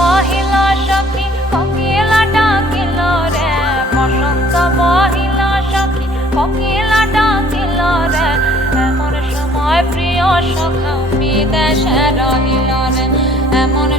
মহিলা সখী কোকিলা ডাকিল রে। বসন্ত মহিলা সখী কোকিলা ডাকিল রে। এমন সময় প্রিয় সখা বিদেশে রহিল রে। এমন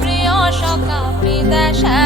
প্রিয় সখা বিদেশে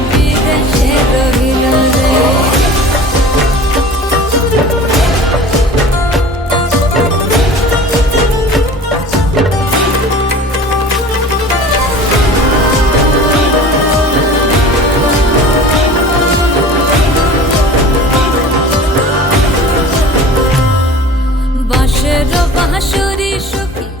বাঁশুরি সুখী।